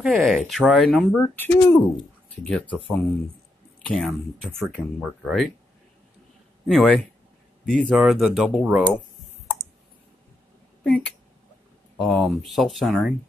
Okay, try number two to get the phone cam to freaking work right. Anyway, these are the double row. Pink. Um, self-centering.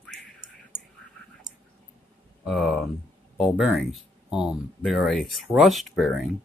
Um, ball bearings. Um, they are a thrust bearing.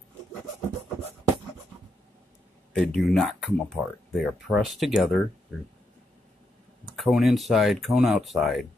They do not come apart. They are pressed together. They're cone inside, cone outside.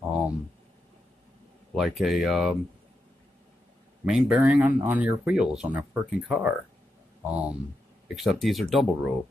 Um, like a um, main bearing on, on your wheels on a freaking car. Um, except these are double row.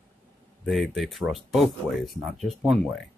They, they thrust both ways, not just one way.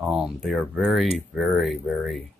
Um, they are very, very, very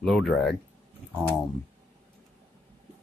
low drag. Um,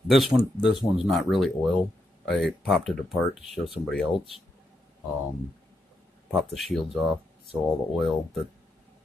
this one, this one's not really oil. I popped it apart to show somebody else. Um, popped the shields off, so all the oil that,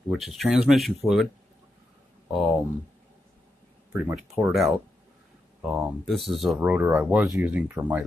which is transmission fluid, um, pretty much poured out. Um, this is a rotor I was using for my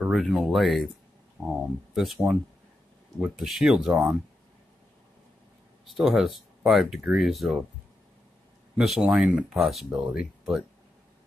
original lathe. Um, this one with the shields on still has five degrees of misalignment possibility, but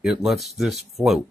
it lets this float.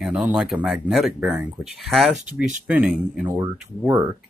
And unlike a magnetic bearing, which has to be spinning in order to work,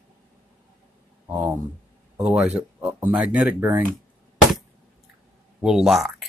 um, otherwise a, a magnetic bearing will lock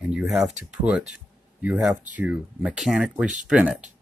and you have to put, you have to mechanically spin it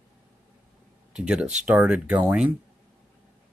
to get it started going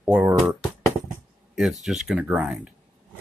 or it's just going to grind.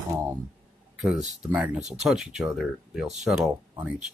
Um, because the magnets will touch each other, they'll settle on each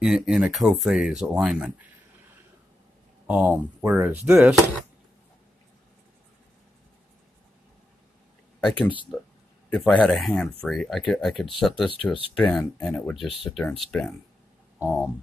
in, in a co-phase alignment. Um, whereas this, I can, if I had a hand free, I could I could set this to a spin and it would just sit there and spin. Um,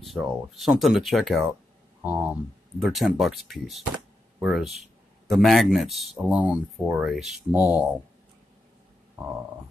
so something to check out. Um, they're ten bucks a piece, whereas the magnets alone for a small uh,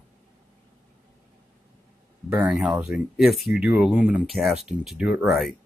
bearing housing, if you do aluminum casting to do it right,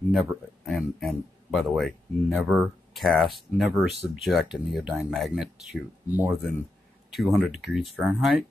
never and and by the way, never cast, never subject a neodyne magnet to more than 200 degrees Fahrenheit.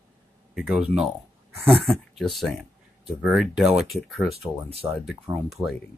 It goes null. Just saying. It's a very delicate crystal inside the chrome plating.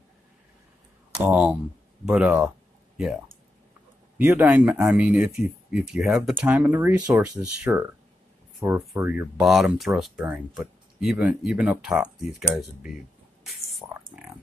Um, but uh, yeah. Neodyne. I mean, if you if you have the time and the resources, sure for for your bottom thrust bearing, but even even up top, these guys would be fuck man.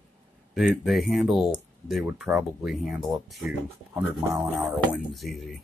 They they handle they would probably handle up to 100 mile an hour winds easy.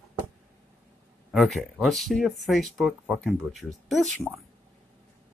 Okay, let's see if Facebook fucking butchers this one.